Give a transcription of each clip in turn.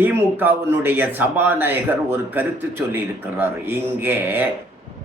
திமுகவினுடைய சபாநாயகர் ஒரு கருத்து சொல்லியிருக்கிறார். இங்கே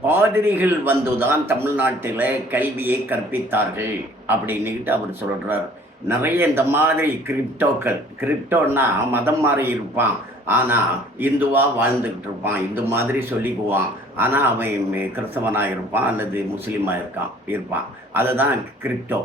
பாதிரிகள் வந்துதான் தமிழ்நாட்டில் கல்வியை கற்பித்தார்கள் அப்படின்னுக்கிட்டு அவர் சொல்கிறார் நிறைய இந்த மாதிரி கிரிப்டோக்கள் கிரிப்டோன்னா மதம் மாறி இருப்பான். ஆனால் இந்துவாக வாழ்ந்துக்கிட்டு இருப்பான் இந்து மாதிரி சொல்லிக்குவான். ஆனால் அவன் கிறிஸ்தவனாக இருப்பான் அல்லது முஸ்லீமாக இருக்கான் இருப்பான். அதுதான் கிரிப்டோ.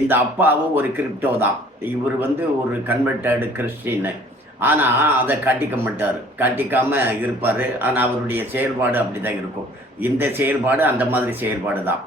இந்த அப்பாவும் ஒரு கிரிப்டோ தான் இவர் வந்து ஒரு கன்வெர்டடு கிறிஸ்டின்னு. ஆனால் அதை காட்டிக்க மாட்டார். கட்டிக்காமல் இருப்பார். ஆனால் அவருடைய செயல்பாடு அப்படி தான் இருக்கும். இந்த செயல்பாடு அந்த மாதிரி செயல்பாடு தான்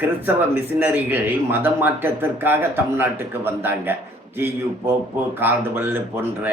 கிறிஸ்தவ மிஷினரிகள் மத மாற்றத்திற்காக தமிழ்நாட்டுக்கு வந்தாங்க. ஜியு போப்பு கார்டுவல் போன்ற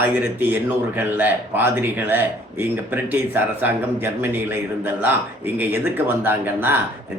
ஆயிரத்தி எண்ணூறுகளில் பாதிரிகளை இங்கே பிரிட்டிஷ் அரசாங்கம் ஜெர்மனியில் இருந்தெல்லாம் இங்கே எதுக்கு வந்தாங்கன்னா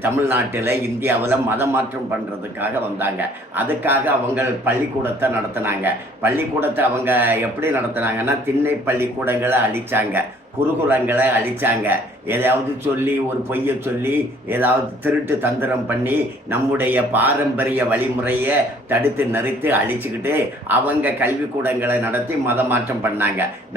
தமிழ்நாட்டில் இந்தியாவில் மத மாற்றம் பண்ணுறதுக்காக வந்தாங்க. அதுக்காக அவங்க பள்ளிக்கூடத்தை நடத்தினாங்க. பள்ளிக்கூடத்தை அவங்க எப்படி நடத்தினாங்கன்னா திண்ணை பள்ளிக்கூடங்களை அழிச்சாங்க. குருகுலங்களை அழிச்சாங்க. ஏதாவது சொல்லி ஒரு பொய்யை சொல்லி ஏதாவது திருட்டு தந்திரம் பண்ணி நம்முடைய பாரம்பரிய வழிமுறையை தடுத்து நிறுத்து அழிச்சுக்கிட்டு அவங்க கல்விக்கூடங்களை நடத்தி மதமாற்றம் பண்ணாங்க.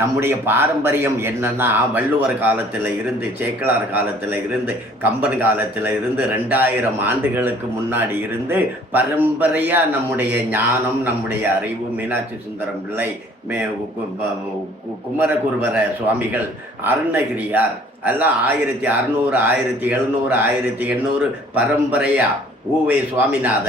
நம்முடைய பாரம்பரியம் என்னன்னா வள்ளுவர் காலத்தில் இருந்து சேக்கலார் காலத்தில் இருந்து கம்பன் காலத்தில் இருந்து ரெண்டாயிரம் ஆண்டுகளுக்கு முன்னாடி இருந்து பரம்பரையாக நம்முடைய ஞானம் நம்முடைய அறிவு மீனாட்சி சுந்தரம் பிள்ளை மே கு- குமரகுருவர சுவாமிகள் அருணகிரியார். எல்லாம் ஆயிரத்தி அறுநூறு ஆயிரத்தி எழுநூறு ஆயிரத்தி எண்ணூறு பரம்பரையாக ஊவே சுவாமிநாத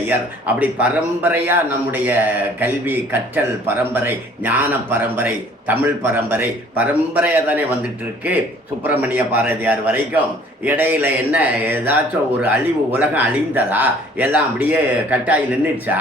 ஐயர். அப்படி பரம்பரையாக நம்முடைய கல்வி கற்றல் பரம்பரை ஞான பரம்பரை தமிழ் பரம்பரை பரம்பரையாக தானே வந்துட்டு இருக்கு சுப்பிரமணிய பாரதியார் வரைக்கும். இடையில என்ன ஏதாச்சும் ஒரு அழிவு உலகம் அழிந்ததா? எல்லாம் அப்படியே கட்டாயி நின்றுச்சா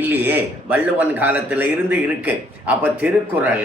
இல்லையே வள்ளுவன் காலத்தில் இருந்து இருக்கு. அப்போ திருக்குறள்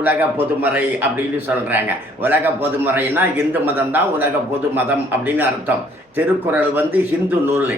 உலக பொதுமறை அப்படின்னு சொல்கிறாங்க உலக பொதுமறைனா இந்து மதம் தான் உலக பொது மதம் அப்படின்னு அர்த்தம். திருக்குறள் வந்து ஹிந்து நூல்.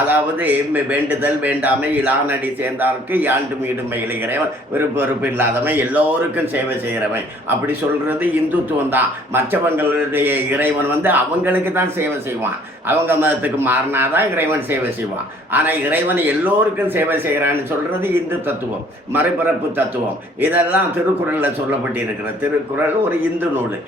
அதாவது வேண்டுதல் வேண்டாமை இலானடி சேர்ந்தாருக்கு யாண்டும் இடுமை இளைகிறவன் விருப்ப வெறுப்பு இல்லாதவன் எல்லோருக்கும் சேவை செய்கிறவன். அப்படி சொல்கிறது இந்துத்துவம் தான். மற்றவங்களுடைய இறைவன் வந்து அவங்களுக்கு தான் சேவை செய்வான். அவங்க மதத்துக்கு மாறினா தான் இறைவன் சேவை செய்வான். ஆனால் இறைவன் எல்லோருக்கும் சேவை செய்கிறான்னு சொல்கிறது இந்து தத்துவம் மறுபிறப்பு தத்துவம். இதெல்லாம் திருக்குறளில் சொல்லப்பட்டிருக்கிற திருக்குறள் ஒரு இந்து நூல்.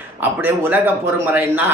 அப்படியே உலக பொறுமுறைன்னா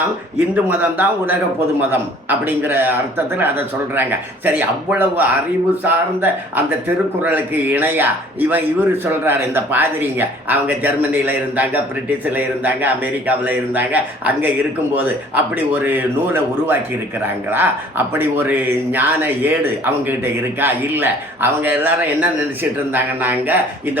இந்து மதம் தான் உலக பொது மதம் அப்படிங்கிற அர்த்தத்தில் அதை சொல்கிறேன் சொல்கிறாங்க சரி அவ்வளவு அறிவு சார்ந்த அந்த திருக்குறளுக்கு இணையா? இவன் இவர் சொல்கிறார் இந்த பாதிரிங்க. அவங்க ஜெர்மனியில் இருந்தாங்க பிரிட்டிஷில் இருந்தாங்க அமெரிக்காவில் இருந்தாங்க. அங்கே இருக்கும்போது அப்படி ஒரு நூலை உருவாக்கி இருக்கிறாங்களா? அப்படி ஒரு ஞான ஏடு அவங்ககிட்ட இருக்கா? இல்லை. அவங்க எல்லாரும் என்ன நினச்சிட்டு இருந்தாங்கன்னாங்க இந்த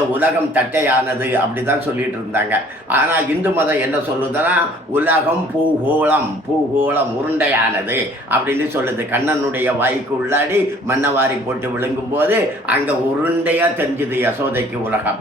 உலகம் தட்டையானது அப்படி தான் சொல்லிட்டு இருந்தாங்க. ஆனால் இந்து மதம் என்ன சொல்லுதுன்னா உலகம் பூகோளம் பூகோளம் உருண்டையானது அப்படின்னு சொல்லுது. கண்ணனுடைய வாய்க்கு உள்ளாடி மண்ணவாரி போட்டு விழுங்கும்போது அங்கே உருண்டையாக தெரிஞ்சுது யசோதைக்கு உலகம்.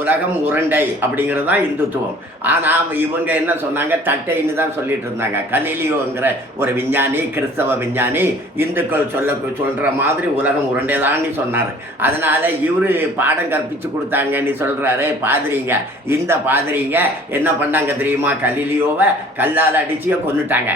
உலகம் உருண்டை அப்படிங்கிறது தான் இந்துத்துவம் ஆனால் இவங்க என்ன சொன்னாங்க? தட்டைன்னு தான் சொல்லிட்டு இருந்தாங்க. கலிலியோங்கிற ஒரு விஞ்ஞானி கிறிஸ்தவ விஞ்ஞானி இந்துக்கள் சொல்ல சொல்கிற மாதிரி உலகம் உருண்டைதான்னு சொன்னார். அதனால் இவர் பாடம் கற்பித்து கொடுத்தாங்கன்னு சொல்கிறாரு பாதிரிங்க இந்த பாதிரிங்க என்ன பண்ணாங்க தெரியுமா? கலிலியோவை கல்லால் அடிச்சியே கொன்னுட்டாங்க.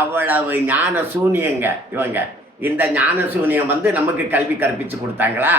அவ்வளவு ஞான சூனியங்க இவங்க. இந்த ஞான சூனியம் வந்து நமக்கு கல்வி கற்பித்து கொடுத்தாங்களா?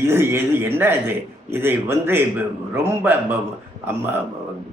இது இது என்ன இது? இது வந்து ரொம்ப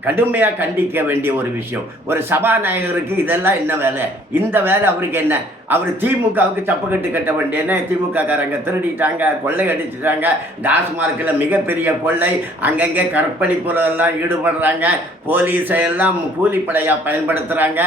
கடுமையாக கண்டிக்க வேண்டிய ஒரு விஷயம். ஒரு சபாநாயகருக்கு இதெல்லாம் என்ன வேலை? இந்த வேலை அவருக்கு என்ன? அவர் திமுகவுக்கு சப்பக்கட்டு கட்ட வேண்டியன்னு திமுக காரங்க திருடிட்டாங்க கொள்ளை அடிச்சிட்டாங்க. டாஸ்மார்க்கில் மிகப்பெரிய கொள்ளை. அங்கங்கே கற்பழிப்புலாம் ஈடுபடுறாங்க. போலீஸை எல்லாம் கூலிப்படையாக பயன்படுத்துகிறாங்க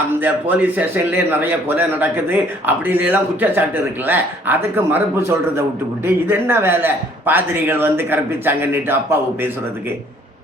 அந்த போலீஸ் ஸ்டேஷன்லேயே நிறைய கொலை நடக்குது. அப்படின்னு எல்லாம் குற்றச்சாட்டு இருக்குல்ல? அதுக்கு மறுப்பு சொல்கிறத விட்டுவிட்டு இது என்ன வேலை? பாதிரிகள் வந்து கற்பிச்சாங்கன்னுட்டு அப்பாவை பேசுகிறதுக்கு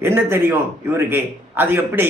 என்ன தெரியும் இவருக்கு? அது எப்படி?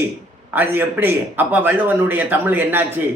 அது எப்படி? அப்பா வள்ளுவனுடைய தமிழ் என்னாச்சு?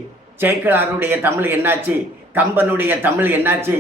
சேக்கிழாருடைய தமிழ் என்னாச்சு? கம்பனுடைய தமிழ் என்னாச்சு?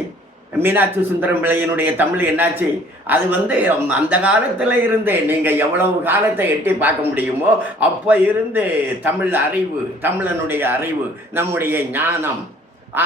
மீனாட்சி சுந்தரம் பிள்ளையனுடைய தமிழ் என்னாச்சு? அது வந்து அந்த காலத்தில் இருந்து நீங்கள் எவ்வளவு காலத்தை எட்டி பார்க்க முடியுமோ அப்போ இருந்து தமிழ் அறிவு தமிழனுடைய அறிவு நம்முடைய ஞானம்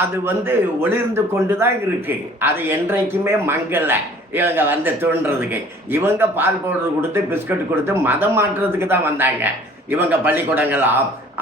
அது வந்து ஒளிர்ந்து கொண்டு தான் இருக்குது அது என்றைக்குமே மங்கலை. இவங்க வந்து தூண்டுறதுக்கு. இவங்க பால் பவுடர் கொடுத்து பிஸ்கட் கொடுத்து மதம் மாற்றுறதுக்கு தான் வந்தாங்க. இவங்க பள்ளிக்கூடங்கள்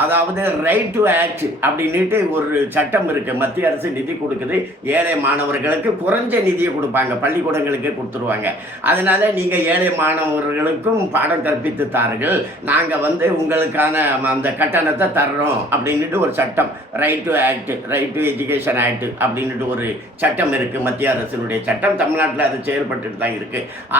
அதாவது ரைட் டு ஆக்ட் அப்படின்ட்டு ஒரு சட்டம் இருக்குது மத்திய அரசு நிதி கொடுக்குது. ஏழை மாணவர்களுக்கு குறைஞ்ச நிதியை கொடுப்பாங்க. பள்ளிக்கூடங்களுக்கு கொடுத்துருவாங்க. அதனால் நீங்கள் ஏழை மாணவர்களுக்கும் பாடம் கற்பித்து தாருங்கள். நாங்கள் வந்து உங்களுக்கான அந்த கட்டணத்தை தர்றோம் அப்படின்னுட்டு ஒரு சட்டம். Right to act right to education act அப்படின்னுட்டு ஒரு சட்டம் இருக்குது மத்திய அரசினுடைய சட்டம். தமிழ்நாட்டில் அது செயல்பட்டுட்டு தான் இருக்குது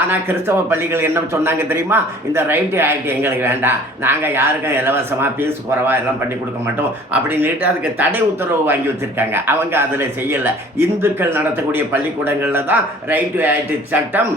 ஆனால் கிறிஸ்தவ பள்ளிகள் என்ன சொன்னாங்க தெரியுமா? இந்த ரைட் டு ஆக்ட் எங்களுக்கு வேண்டாம். நாங்கள் யாருக்கும் இலவசமாக ஃபீஸ் குறைவா எல்லாம் பண்ணி கொடுக்க மாட்டோம் அப்படின்னுட்டு அதுக்கு தடை உத்தரவு வாங்கி வச்சுருக்காங்க. அவங்க அதில் செய்யலை. இந்துக்கள் நடத்தக்கூடிய பள்ளிக்கூடங்களில் தான் ரைட் டு ஆக்ட் சட்டம்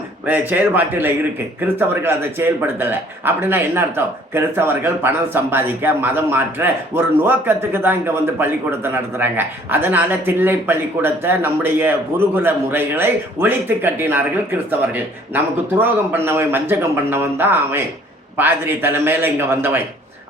செயல்பாட்டில் இருக்குது கிறிஸ்தவர்கள் அதை செயல்படுத்தலை. அப்படின்னா என்ன அர்த்தம்? கிறிஸ்தவர்கள் பணம் சம்பாதிக்க மதம் மாற்ற ஒரு நோக்கத்துக்கு தான் இங்கே வந்து பள்ளிக்கூடத்தை நடத்துகிறாங்க அதனால் தில்லை பள்ளிக்கூடத்தை நம்முடைய குருகுல முறைகளை ஒழித்து கட்டினார்கள் கிறிஸ்தவர்கள். நமக்கு துரோகம் பண்ணவன் வஞ்சகம் பண்ணவன் தான் அவன். பாதிரி தலைமையில் இங்கே வந்தவன்.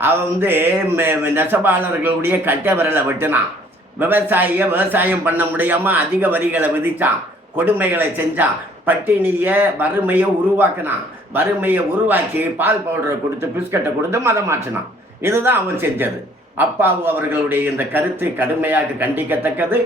அவன் வந்து நெசவாளர்களுடைய கட்டை விரலை வெட்டினான். விவசாயியை விவசாயம் பண்ண முடியாமல் அதிக வரிகளை விதித்தான் கொடுமைகளை செஞ்சான். பட்டினியை வறுமையை உருவாக்கினான். வறுமையை உருவாக்கி பால் பவுடரை கொடுத்து பிஸ்கட்டை கொடுத்து மதம் மாற்றினான். இதுதான் அவன் செஞ்சது. அப்பாவு அவர்களுடைய இந்த கருத்து கடுமையாக கண்டிக்கத்தக்கது.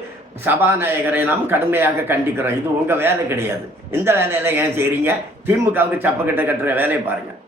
சபாநாயகரை நாம் கடுமையாக கண்டிக்கிறோம். இது உங்கள் வேலை கிடையாது. இந்த வேலையில ஏன் செய்கிறீங்க திமுகவுக்கு சப்பக்கிட்ட கட்டுற வேலையை பாருங்கள்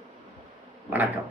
வணக்கம்.